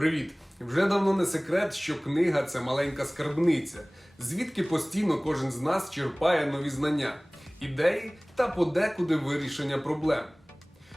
Привіт! Вже давно не секрет, що книга це маленька скарбниця, звідки постійно кожен з нас черпає нові знання, ідеї та подекуди вирішення проблем.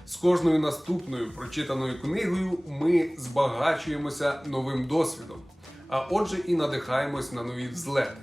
З кожною наступною прочитаною книгою ми збагачуємося новим досвідом, а отже і надихаємось на нові взлети.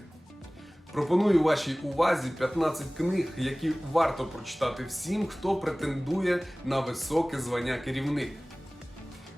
Пропоную вашій увазі 15 книг, які варто прочитати всім, хто претендує на високе звання керівник.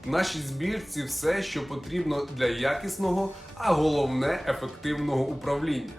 Нашій збірці все, що потрібно для якісного, а головне ефективного управління.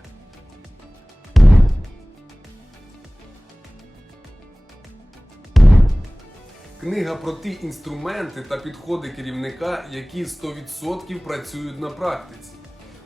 Книга про ті інструменти та підходи керівника, які 100% працюють на практиці.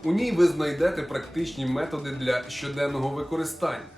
У ній ви знайдете практичні методи для щоденного використання.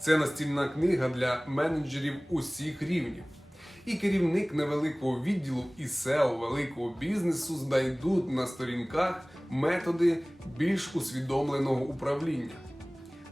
Це настільна книга для менеджерів усіх рівнів. І керівник невеликого відділу і SEO великого бізнесу знайдуть на сторінках методи більш усвідомленого управління.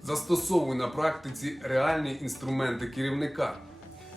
Застосовуй на практиці реальні інструменти керівника.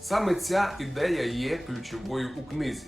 Саме ця ідея є ключовою у книзі.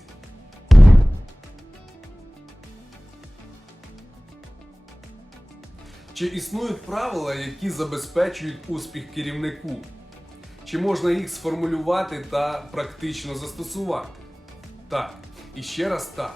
Чи існують правила, які забезпечують успіх керівнику? Чи можна їх сформулювати та практично застосувати? Так, і ще раз так.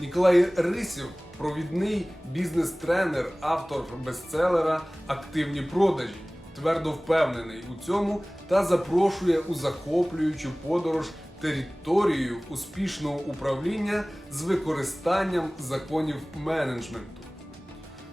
Ніколай Рисів, провідний бізнес-тренер, автор бестселера Активні продажі, твердо впевнений у цьому та запрошує у захоплюючу подорож територією успішного управління з використанням законів менеджменту.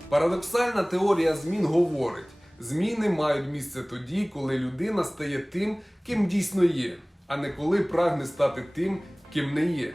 Парадоксальна теорія змін говорить: зміни мають місце тоді, коли людина стає тим, ким дійсно є, а не коли прагне стати тим, ким не є.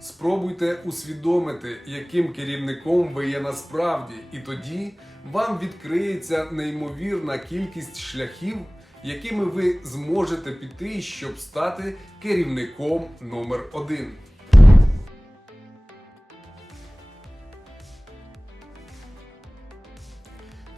Спробуйте усвідомити, яким керівником ви є насправді, і тоді вам відкриється неймовірна кількість шляхів, якими ви зможете піти, щоб стати керівником номер один.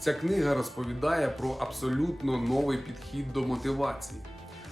Ця книга розповідає про абсолютно новий підхід до мотивації.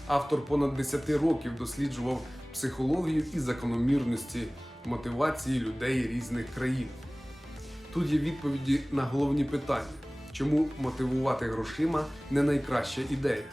Автор понад 10 років досліджував психологію і закономірності мотивації людей різних країн. Тут є відповіді на головні питання: чому мотивувати грошима не найкраща ідея?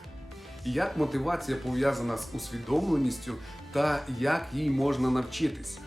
Як мотивація пов'язана з усвідомленістю та як їй можна навчитися?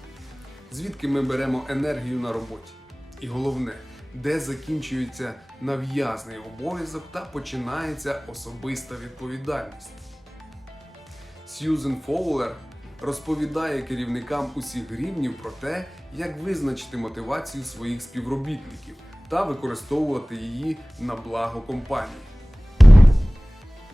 Звідки ми беремо енергію на роботі? І головне, де закінчується нав'язний обов'язок та починається особиста відповідальність. Сьюзен Фоулер розповідає керівникам усіх рівнів про те, як визначити мотивацію своїх співробітників та використовувати її на благо компанії.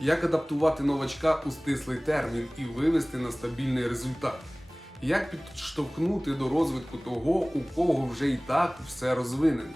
Як адаптувати новачка у стислий термін і вивести на стабільний результат? Як підштовхнути до розвитку того, у кого вже і так все розвинене?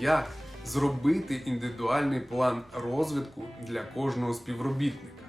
Як зробити індивідуальний план розвитку для кожного співробітника?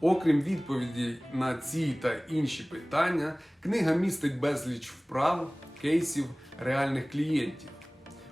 Окрім відповідей на ці та інші питання, книга містить безліч вправ, кейсів реальних клієнтів,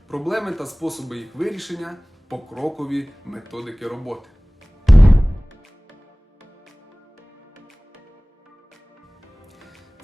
проблеми та способи їх вирішення, покрокові методики роботи.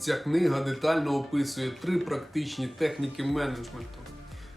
Ця книга детально описує три практичні техніки менеджменту.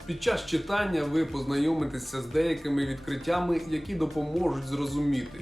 Під час читання ви познайомитеся з деякими відкриттями, які допоможуть зрозуміти,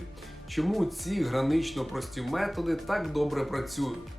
чому ці гранично прості методи так добре працюють.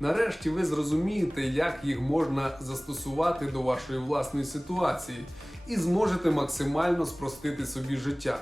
Нарешті ви зрозумієте, як їх можна застосувати до вашої власної ситуації, і зможете максимально спростити собі життя,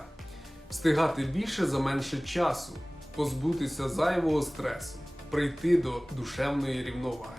встигати більше за менше часу, позбутися зайвого стресу, прийти до душевної рівноваги.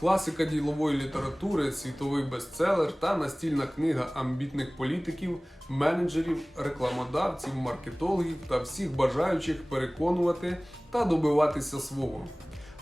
Класика ділової літератури, світовий бестселер та настільна книга амбітних політиків, менеджерів, рекламодавців, маркетологів та всіх бажаючих переконувати та добиватися свого.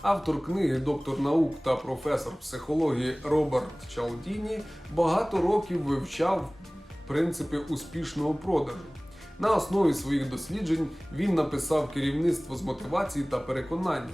Автор книги, доктор наук та професор психології Роберт Чалдіні багато років вивчав принципи успішного продажу. На основі своїх досліджень він написав керівництво з мотивації та переконання,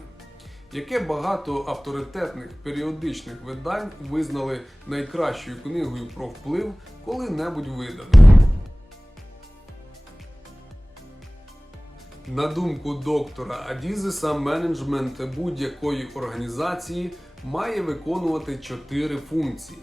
яке багато авторитетних періодичних видань визнали найкращою книгою про вплив коли-небудь виданою. На думку доктора Адізеса, менеджмент будь-якої організації має виконувати чотири функції: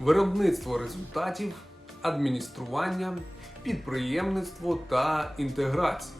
виробництво результатів, адміністрування підприємництво та інтеграція.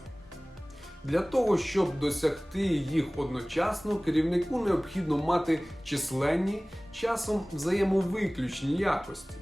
Для того, щоб досягти їх одночасно, керівнику необхідно мати численні, часом взаємовиключні якості.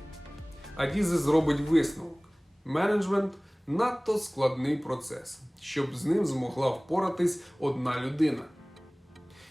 Адізе зробить висновок: менеджмент надто складний процес, щоб з ним змогла впоратись одна людина.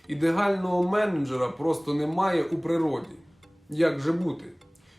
Ідеального менеджера просто немає у природі. Як же бути?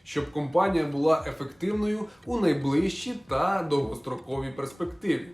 Щоб компанія була ефективною у найближчій та довгостроковій перспективі.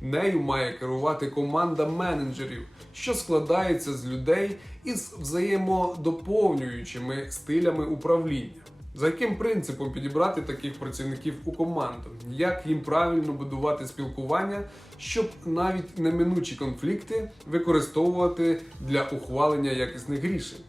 Нею має керувати команда менеджерів, що складається з людей із взаємодоповнюючими стилями управління. За яким принципом підібрати таких працівників у команду? Як їм правильно будувати спілкування, щоб навіть неминучі конфлікти використовувати для ухвалення якісних рішень?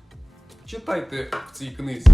Читайте в цій книзі.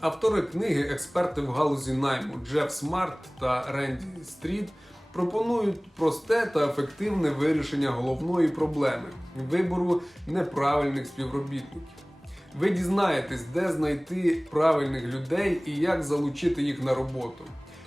Автори книги, експерти в галузі найму Джеф Смарт та Ренді Стріт пропонують просте та ефективне вирішення головної проблеми вибору неправильних співробітників. Ви дізнаєтесь, де знайти правильних людей і як залучити їх на роботу,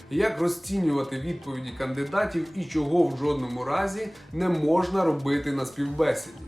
як розцінювати відповіді кандидатів і чого в жодному разі не можна робити на співбесіді.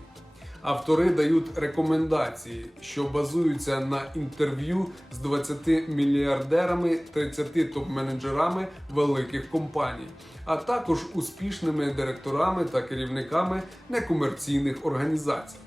Автори дають рекомендації, що базуються на інтерв'ю з 20 мільярдерами, 30 топ-менеджерами великих компаній, а також успішними директорами та керівниками некомерційних організацій.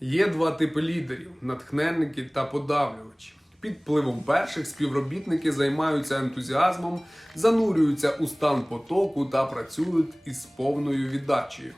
Є два типи лідерів: натхненники та подавлювачі. Під впливом перших співробітники займаються ентузіазмом, занурюються у стан потоку та працюють із повною віддачею.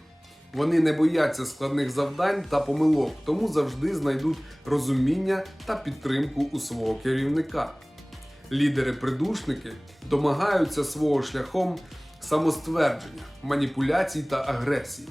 Вони не бояться складних завдань та помилок, тому завжди знайдуть розуміння та підтримку у свого керівника. Лідери-придушники домагаються свого шляхом самоствердження, маніпуляцій та агресії.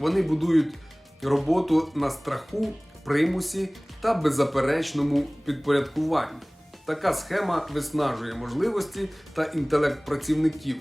Вони будують роботу на страху, примусі та беззаперечному підпорядкуванні. Така схема виснажує можливості та інтелект працівників,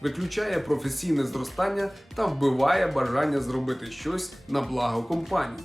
виключає професійне зростання та вбиває бажання зробити щось на благо компанії.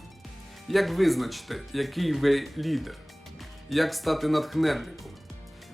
Як визначити, який ви лідер? Як стати натхненником?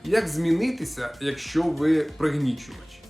Як змінитися, якщо ви пригнічувач?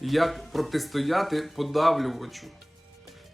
Як протистояти подавлювачу,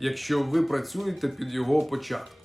якщо ви працюєте під його початком?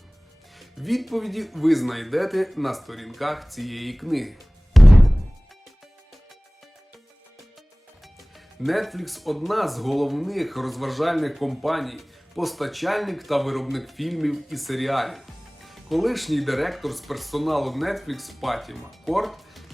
Відповіді ви знайдете на сторінках цієї книги. Netflix – одна з головних розважальних компаній, постачальник та виробник фільмів і серіалів. Колишній директор з персоналу Netflix Паті Маккорд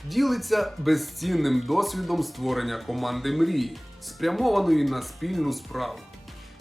ділиться безцінним досвідом створення команди мрії, спрямованої на спільну справу.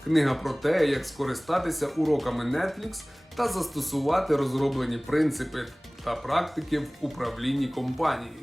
Книга про те, як скористатися уроками Netflix та застосувати розроблені принципи та практики в управлінні компанією.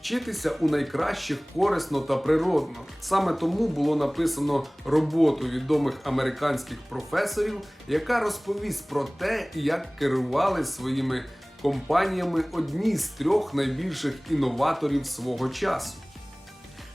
Вчитися у найкращих корисно та природно. Саме тому було написано роботу відомих американських професорів, яка розповість про те, як керували своїми компаніями одні з трьох найбільших інноваторів свого часу.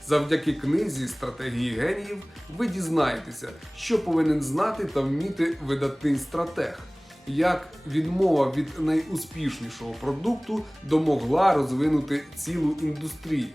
Завдяки книзі стратегії геніїв ви дізнаєтеся, що повинен знати та вміти видатний стратег, як відмова від найуспішнішого продукту домогла розвинути цілу індустрію,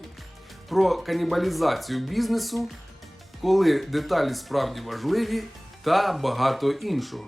про канібалізацію бізнесу, коли деталі справді важливі, та багато іншого.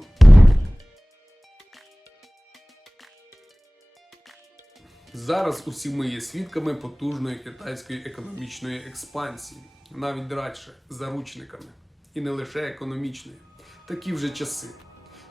Зараз усі ми є свідками потужної китайської економічної експансії, навіть радше заручниками, і не лише економічної. Такі вже часи.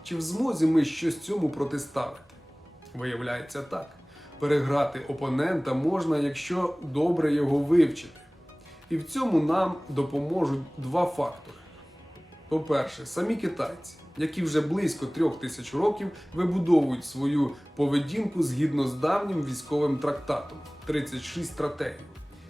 Чи в змозі ми щось цьому протиставити? Виявляється так. Переграти опонента можна, якщо добре його вивчити. І в цьому нам допоможуть два фактори. По-перше, самі китайці, які вже близько трьох тисяч років вибудовують свою поведінку згідно з давнім військовим трактатом 36 стратегій.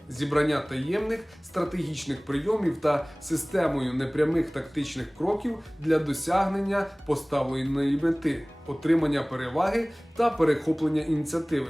зібрання таємних стратегічних прийомів та системою непрямих тактичних кроків для досягнення поставленої мети, отримання переваги та перехоплення ініціативи.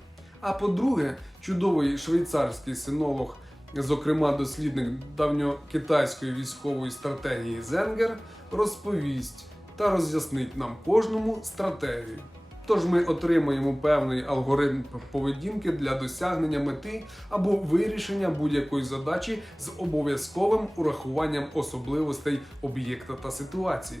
А по-друге, чудовий швейцарський синолог, зокрема дослідник давньокитайської військової стратегії Зенгер, розповість та роз'яснить нам кожному стратегію. Тож ми отримаємо певний алгоритм поведінки для досягнення мети або вирішення будь-якої задачі з обов'язковим урахуванням особливостей об'єкта та ситуації.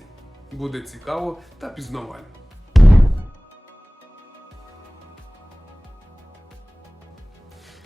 Буде цікаво та пізнавально.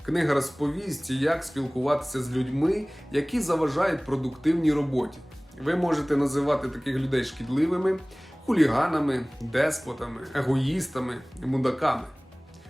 Книга розповість, як спілкуватися з людьми, які заважають продуктивній роботі. Ви можете називати таких людей шкідливими, хуліганами, деспотами, егоїстами, мудаками.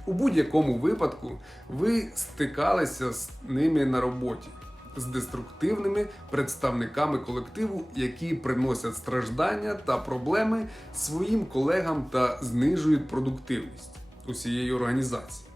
У будь-якому випадку ви стикалися з ними на роботі, з деструктивними представниками колективу, які приносять страждання та проблеми своїм колегам та знижують продуктивність усієї організації.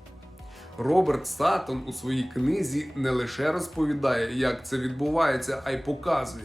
Роберт Саттон у своїй книзі не лише розповідає, як це відбувається, а й показує,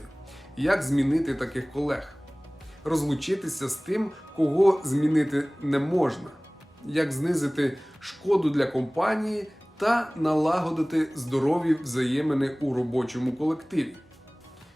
як змінити таких колег, розлучитися з тим, кого змінити не можна, як знизити шкоду для компанії та налагодити здорові взаємини у робочому колективі.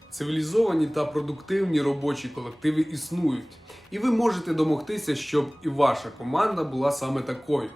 Цивілізовані та продуктивні робочі колективи існують, і ви можете домогтися, щоб і ваша команда була саме такою.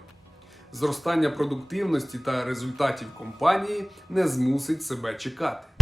Зростання продуктивності та результатів компанії не змусить себе чекати.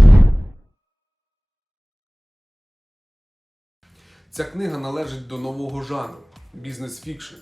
Ця книга належить до нового жанру бізнес-фікшн.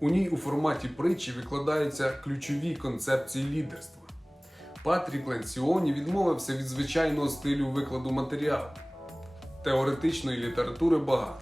У ній у форматі притчі викладаються ключові концепції лідерства. Патрік Ленціоні відмовився від звичайного стилю викладу матеріалу. Теоретичної літератури багато.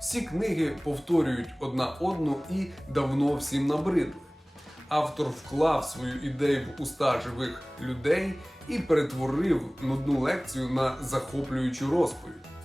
Всі книги повторюють одна одну і давно всім набридли. Автор вклав свою ідею в уста живих людей і перетворив нудну лекцію на захоплюючу розповідь.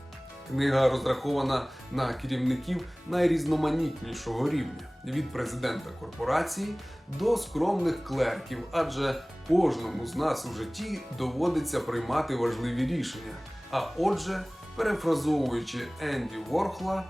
Книга розрахована на керівників найрізноманітнішого рівня від президента корпорації до скромних клерків, адже кожному з нас у житті доводиться приймати важливі рішення. А отже, перефразовуючи Енді Ворхла,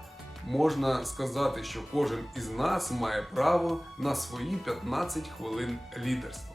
можна сказати, що кожен із нас має право на свої 15 хвилин лідерства.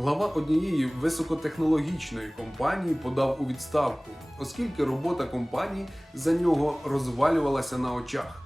Глава однієї високотехнологічної компанії подав у відставку, оскільки робота компанії за нього розвалювалася на очах.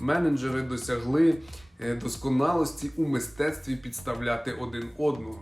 Менеджери досягли е, досконалості у мистецтві підставляти один одного.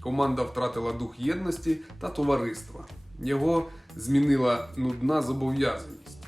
Команда втратила дух єдності та товариства. Його змінила нудна зобов'язаність.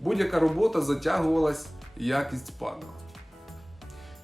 Будь-яка робота затягувалась, якість падала.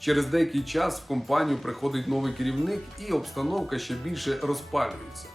Через деякий час в компанію приходить новий керівник і обстановка ще більше розпалюється.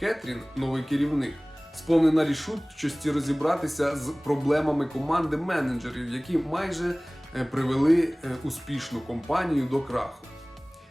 Кетрін, новий керівник, сповнена рішучості розібратися з проблемами команди менеджерів, які майже е, привели е, успішну компанію до краху.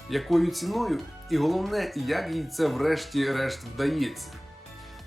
Якою ціною і головне, як їй це врешті-решт вдається.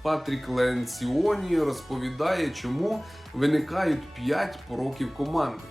Патрік Ленціоні розповідає, чому виникають 5 пороків команди.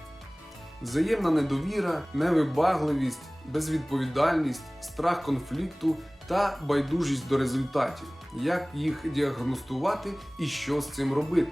Взаємна недовіра, невибагливість, безвідповідальність, страх конфлікту та байдужість до результатів, як їх діагностувати і що з цим робити.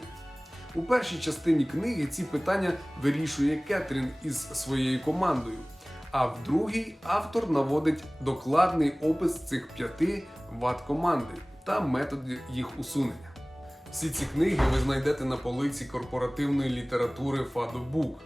У першій частині книги ці питання вирішує Кетрін із своєю командою, а в другій автор наводить докладний опис цих п'яти вад команди та методи їх усунення. Всі ці книги ви знайдете на полиці корпоративної літератури Фадо Бук.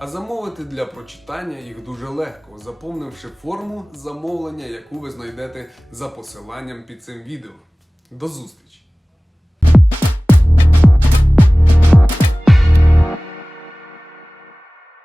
А замовити для прочитання їх дуже легко, заповнивши форму замовлення, яку ви знайдете за посиланням під цим відео. До зустрічі!